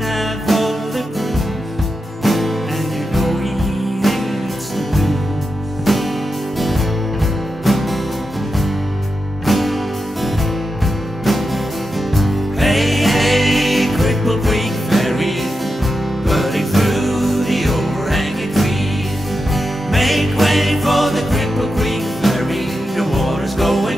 have